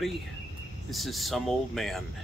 everybody. This is some old man.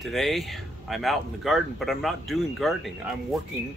Today, I'm out in the garden, but I'm not doing gardening. I'm working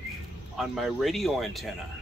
on my radio antenna.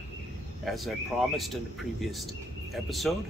As I promised in the previous episode,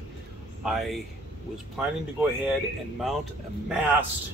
I was planning to go ahead and mount a mast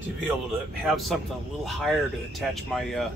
to be able to have something a little higher to attach my uh,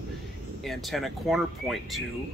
antenna corner point to.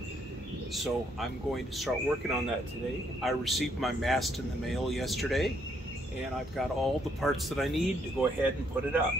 So I'm going to start working on that today. I received my mast in the mail yesterday and I've got all the parts that I need to go ahead and put it up.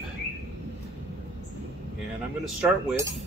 And I'm going to start with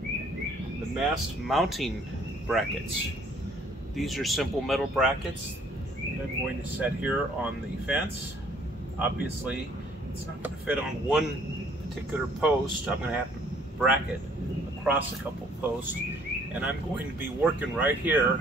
the mast mounting brackets. These are simple metal brackets I'm going to set here on the fence. Obviously, it's not going to fit on one particular post. I'm going to have to bracket across a couple posts. And I'm going to be working right here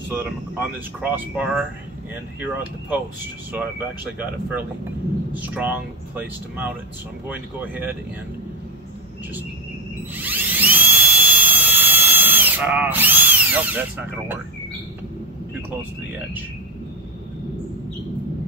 so that I'm on this crossbar and here at the post. So I've actually got a fairly strong place to mount it. So I'm going to go ahead and just... Ah, nope, that's not going to work. Too close to the edge.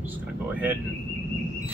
Just going to go ahead and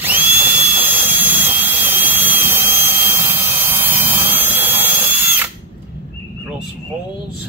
drill some holes.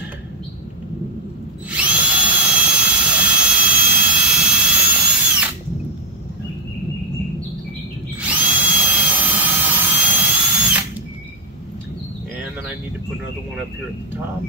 put another one up here at the top.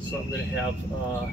So I'm going to have uh,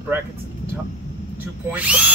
brackets at the top, two points.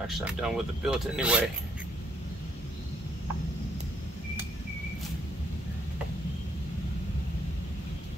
Actually, I'm done with the billet anyway.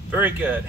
Very good.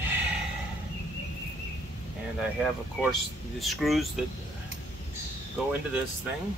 And I have, of course, the screws that go into this thing.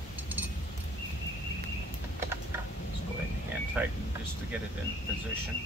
Let's go ahead and hand tighten just to get it in position.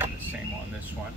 And the same on this one.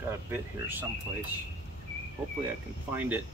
got a bit here someplace. Hopefully I can find it.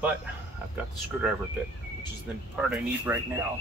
But I've got the screwdriver bit, which is the part I need right now.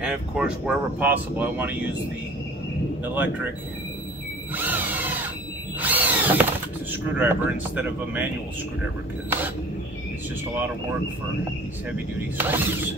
And of course, wherever possible, I want to use the electric screwdriver instead of a manual screwdriver because it's just a lot of work for these heavy duty screws.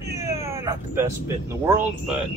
Yeah, not the best bit in the world, but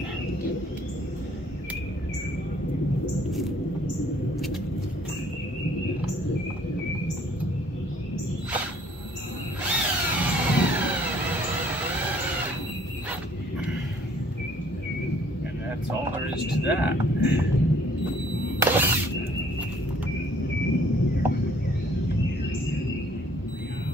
That's all there is to that.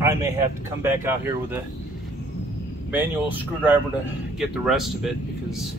I may have to come back out here with a manual screwdriver to get the rest of it because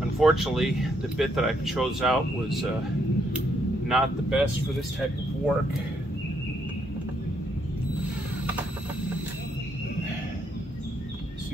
unfortunately the bit that I chose out was uh, not the best for this type of work.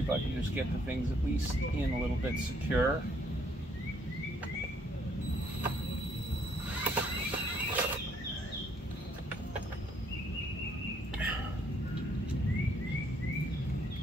I can just get the things at least in a little bit secure.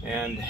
And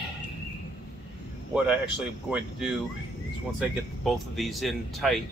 what I actually am going to do is once I get both of these in tight,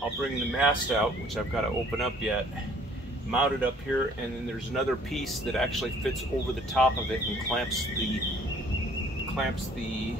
I'll bring the mast out, which I've got to open up yet, mount it up here, and then there's another piece that actually fits over the top of it and clamps the clamps the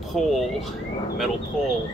pole, metal pole,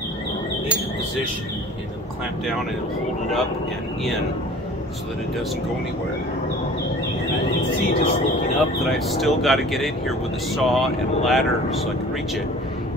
into position, and it'll clamp down and it'll hold it up and in so that it doesn't go anywhere. And I can see just looking up that I've still got to get in here with a saw and a ladder so I can reach it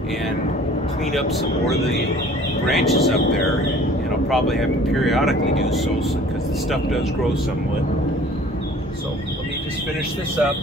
and clean up some more of the branches up there. And I'll probably have to periodically do so because the stuff does grow somewhat. So let me just finish this up.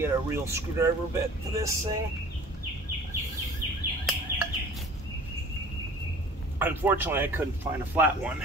get a real screwdriver bit for this thing. Unfortunately, I couldn't find a flat one,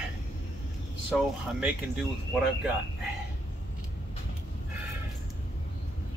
so I'm making do with what I've got.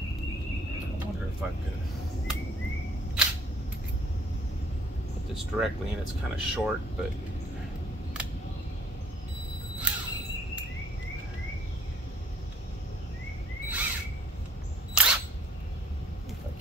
I wonder if I could put this directly in. It's kind of short, but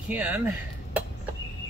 can,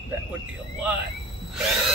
that would be a lot better.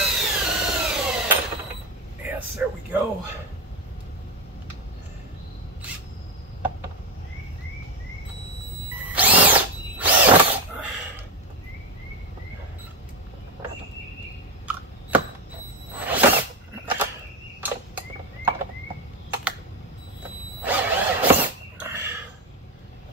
Yes, there we go.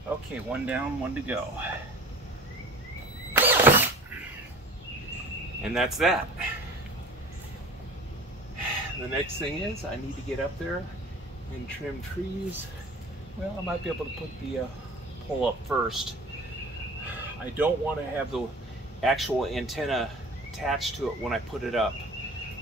Okay, one down, one to go. And that's that. The next thing is I need to get up there and trim trees. Well, I might be able to put the uh, pole up first. I don't want to have the actual antenna attached to it when I put it up.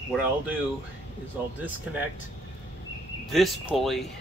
What I'll do is I'll disconnect this pulley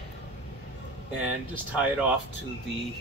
and just tie it off to the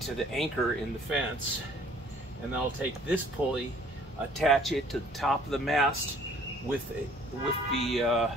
to the anchor in the fence and I'll take this pulley attach it to the top of the mast with with the uh,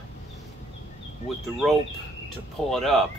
with the rope to pull it up.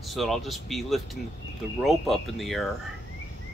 So that I'll just be lifting the rope up in the air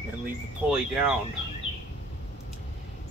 and leave the pulley down.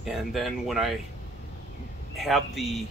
And then when I have the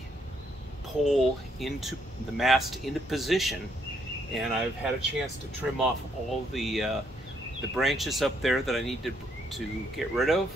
pole into the mast into position and I've had a chance to trim off all the uh, the branches up there that I need to, to get rid of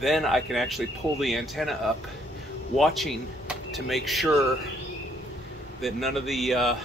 then I can actually pull the antenna up, watching to make sure that none of the uh,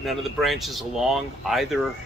none of the branches along either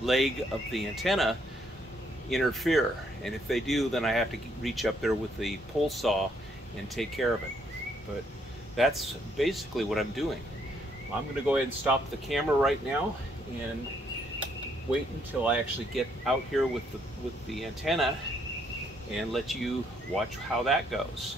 leg of the antenna interfere. And if they do, then I have to reach up there with the pole saw and take care of it. But that's basically what I'm doing. I'm going to go ahead and stop the camera right now and wait until I actually get out here with the with the antenna and let you watch how that goes.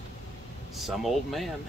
Some old man,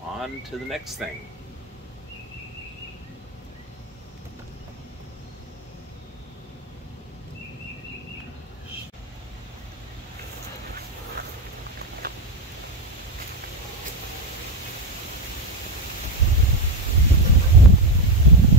on to the next thing.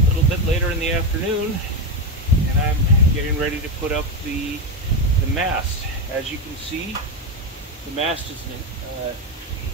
A little bit later in the afternoon, and I'm getting ready to put up the, the mast as you can see, the mast is uh,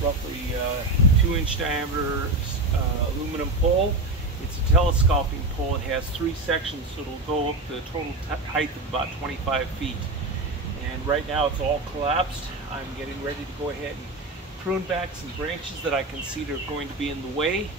roughly uh, two inch diameter uh, aluminum pole. It's a telescoping pole. It has three sections, so it'll go up the total height of about 25 feet. And right now it's all collapsed. I'm getting ready to go ahead and prune back some branches that I can see are going to be in the way.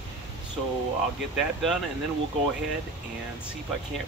So I'll get that done and then we'll go ahead and see if I can't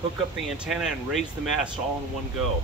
hook up the antenna and raise the mast all in one go.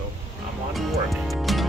So I'm on to work.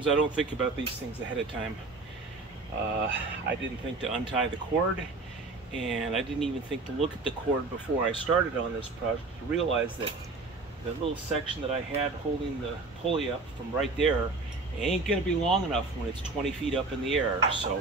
Don't think about these things ahead of time. Uh, I didn't think to untie the cord and I didn't even think to look at the cord before I started on this project to realize that the little section that I had holding the pulley up from right there ain't gonna be long enough when it's 20 feet up in the air. So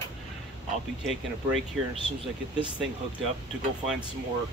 I'll be taking a break here as soon as I get this thing hooked up to go find some more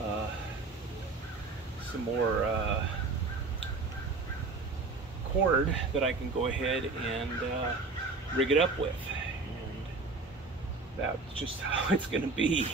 uh, some more uh, cord that I can go ahead and uh, rig it up with. And that's just how it's going to be.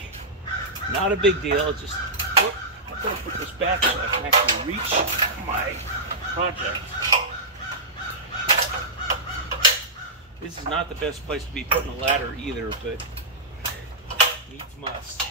Not a big deal, just whoop, I better put this back so I can actually reach my project. This is not the best place to be putting a ladder either, but needs must.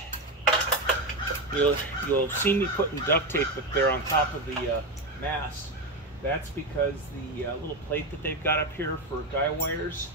You'll, you'll see me putting duct tape up there on top of the uh, mast that's because the uh, little plate that they've got up here for guy wires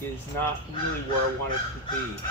is not really where I want it to be.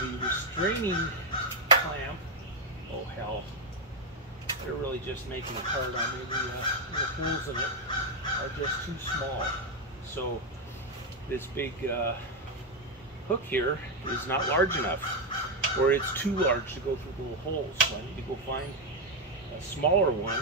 The restraining clamp, oh hell, they're really just making it hard on me. The, uh, the holes in it are just too small. So this big uh, hook here is not large enough, or it's too large to go through the little holes. So I need to go find smaller one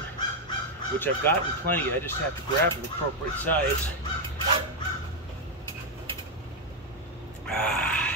which I've gotten plenty. I just have to grab an appropriate size. Ah.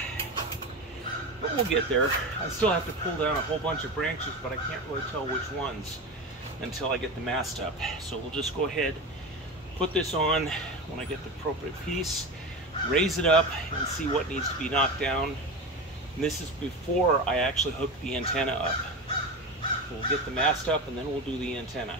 But we'll get there. I still have to pull down a whole bunch of branches, but I can't really tell which ones until I get the mast up. So we'll just go ahead, put this on when I get the appropriate piece, raise it up and see what needs to be knocked down. And this is before I actually hook the antenna up. We'll get the mast up and then we'll do the antenna.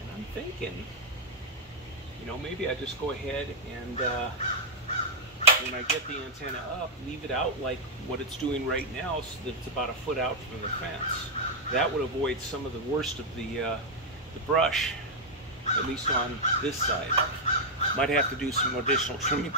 And I'm thinking, you know, maybe I just go ahead and uh, when I get the antenna up, leave it out like what it's doing right now so that it's about a foot out from the fence. That would avoid some of the worst of the, uh, the brush, at least on this side. Might have to do some additional trimming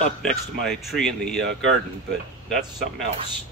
up next to my tree in the uh, garden, but that's something else.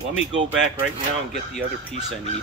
Let me go back right now and get the other piece I need.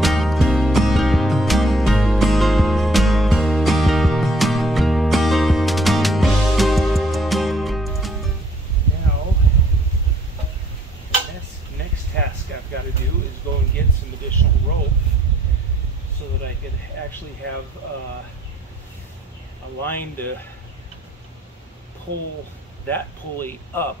Pull that pulley up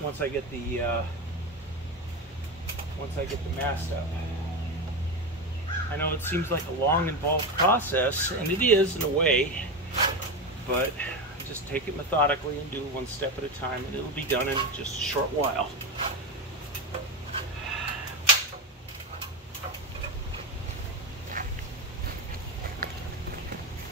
once I get the uh, once I get the mast up. I know it seems like a long involved process and it is in a way but just take it methodically and do one step at a time and it'll be done in just a short while.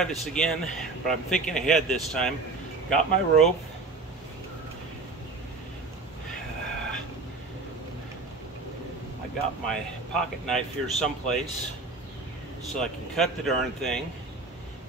Try this again, but I'm thinking ahead this time. Got my rope. I got my pocket knife here someplace so I can cut the darn thing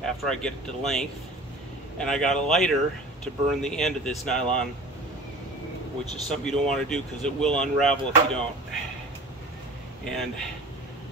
after I get it to length. And I got a lighter to burn the end of this nylon, which is something you don't want to do because it will unravel if you don't. And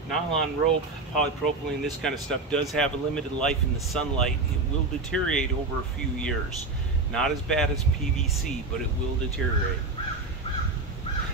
nylon rope, polypropylene, this kind of stuff does have a limited life in the sunlight. It will deteriorate over a few years. Not as bad as PVC, but it will deteriorate.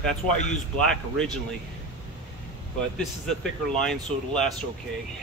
That's why I used black originally, but this is a thicker line so it'll last okay.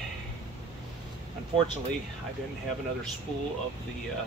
Unfortunately, I didn't have another spool of the uh,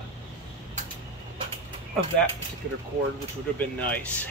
of that particular cord, which would have been nice.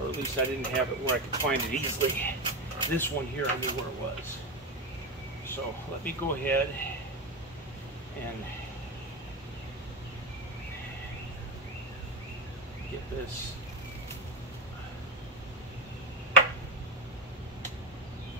Or at least I didn't have it where I could find it easily this one here, I knew where it was. So let me go ahead and get this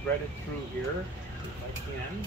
threaded through here if I can.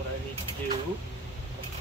what I need to do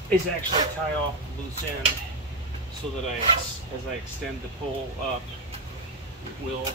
is actually tie off the loose end so that I, as I extend the pole up, it will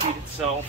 feed itself.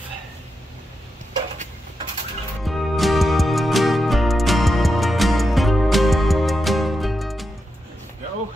go.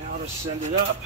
Now to send it up.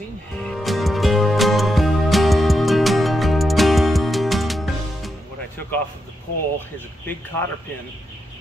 Interesting. What I took off of the pole is a big cotter pin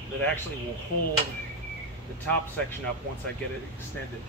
that actually will hold the top section up once I get it extended.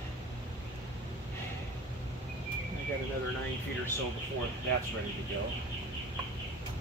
I got another nine feet or so before that's ready to go.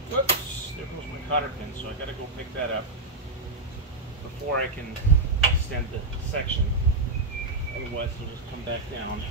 Whoops, there goes my cotter pin, so I gotta go pick that up before I can extend the section. Otherwise it'll just come back down.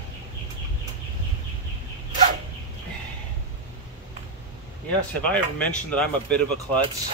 Yes, have I ever mentioned that I'm a bit of a klutz?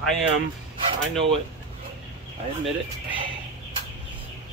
I am. I know it. I admit it.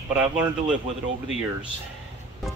But I've learned to live with it over the years. Full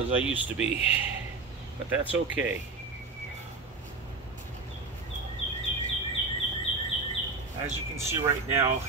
as I used to be. But that's okay. As you can see right now,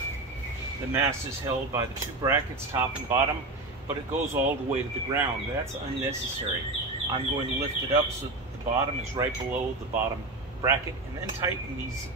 the mast is held by the two brackets, top and bottom, but it goes all the way to the ground. That's unnecessary. I'm going to lift it up so the bottom is right below the bottom bracket and then tighten these,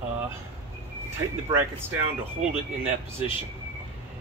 uh, tighten the brackets down to hold it in that position.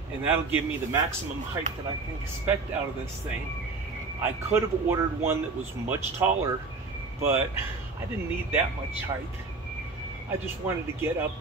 And that'll give me the maximum height that I can expect out of this thing. I could have ordered one that was much taller, but I didn't need that much height. I just wanted to get up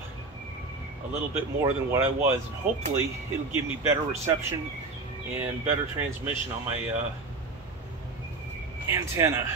a little bit more than what I was and hopefully it'll give me better reception and better transmission on my uh, antenna.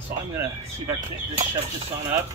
So I'm gonna see if I can't just shut this on up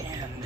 and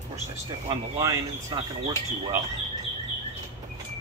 of course I step on the line and it's not gonna work too well.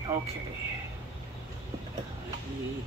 Okay. Let me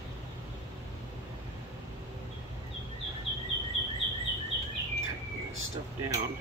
stuff down.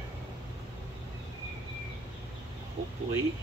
Hopefully.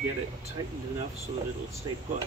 get it tightened enough so that it'll stay put.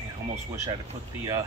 I almost wish I'd have put the uh,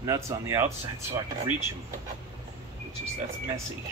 nuts on the outside so I could reach them just that's messy.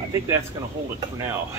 I think that's going to hold it for now.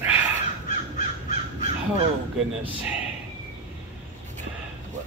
Oh goodness.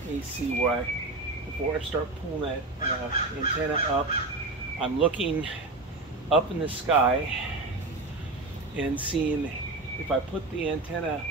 Me see where I, before I start pulling that uh, antenna up, I'm looking up in the sky and seeing if I put the antenna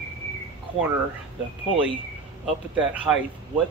corner, the pulley, up at that height, what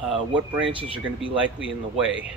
uh, what branches are going to be likely in the way.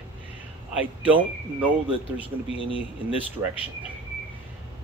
I don't know that there's going to be any in this direction.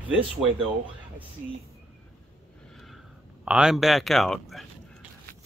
This way though, I see I'm back out.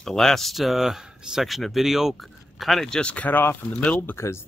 The last uh, section of video kind of just cut off in the middle because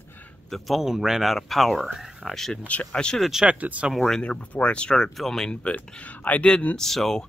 the phone ran out of power. I shouldn't. I should have checked it somewhere in there before I started filming, but I didn't. So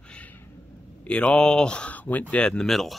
it all went dead in the middle,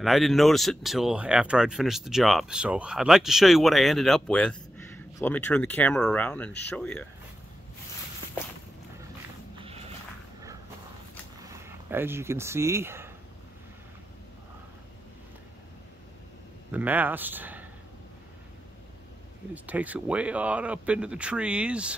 and I didn't notice it until after I'd finished the job. So I'd like to show you what I ended up with. So let me turn the camera around and show you. As you can see, the mast it takes it way on up into the trees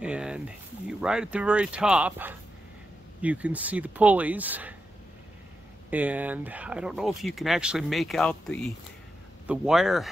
and you right at the very top you can see the pulleys and I don't know if you can actually make out the the wire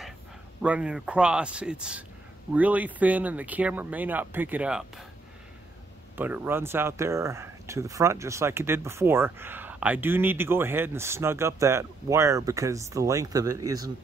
running across it's really thin and the camera may not pick it up. But it runs out there to the front just like it did before. I do need to go ahead and snug up that wire because the length of it isn't,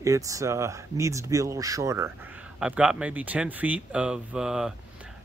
it's uh, needs to be a little shorter. I've got maybe 10 feet of uh,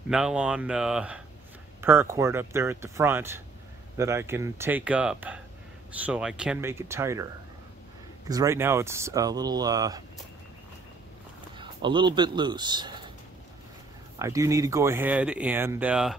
nylon uh, paracord up there at the front that I can take up so I can make it tighter. Because right now it's a little, uh, a little bit loose. I do need to go ahead and uh,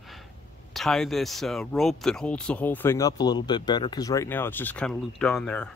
tie this uh, rope that holds the whole thing up a little bit better because right now it's just kind of looped on there.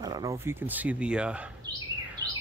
I don't know if you can see the uh,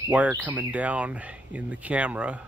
wire coming down in the camera.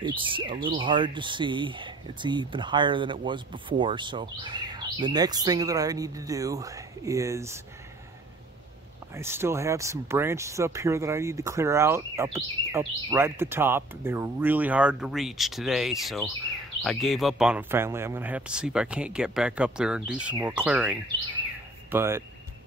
It's a little hard to see. It's even higher than it was before. So the next thing that I need to do is I still have some branches up here that I need to clear out up, up right at the top. They were really hard to reach today, so I gave up on them finally. I'm going to have to see if I can't get back up there and do some more clearing. But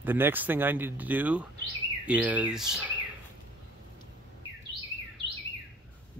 the next thing I need to do is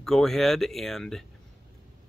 go ahead and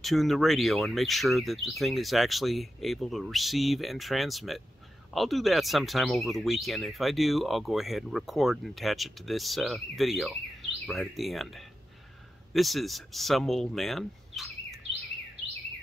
tune the radio and make sure that the thing is actually able to receive and transmit. I'll do that sometime over the weekend. If I do, I'll go ahead and record and attach it to this uh, video right at the end. This is Some Old Man.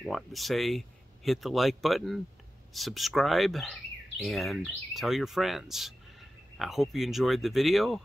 Want to say hit the like button, subscribe, and tell your friends. I hope you enjoyed the video.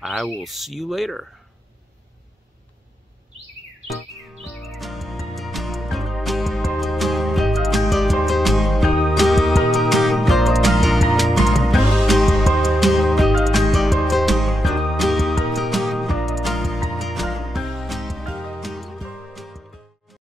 I will see you later.